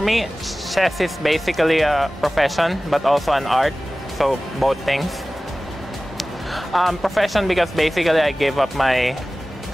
for me, chess is basically a profession, but also an art. So both things. Um, profession because basically I gave up my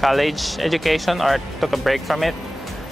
college education or took a break from it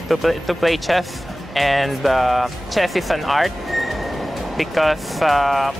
to play, to play chess. And uh, chess is an art because uh,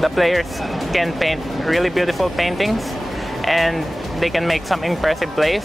the players can paint really beautiful paintings and they can make some impressive plays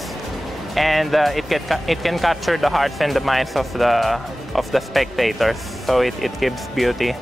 and uh, it, can, it can capture the hearts and the minds of the, of the spectators. So it, it gives beauty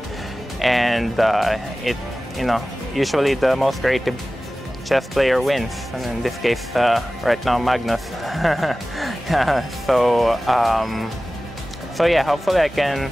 and uh, it, you know, usually the most creative chess player wins. And in this case, uh, right now, Magnus. so, um, so yeah, hopefully I can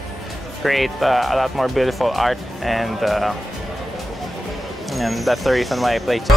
create uh, a lot more beautiful art and uh, and that's the reason why I play chess.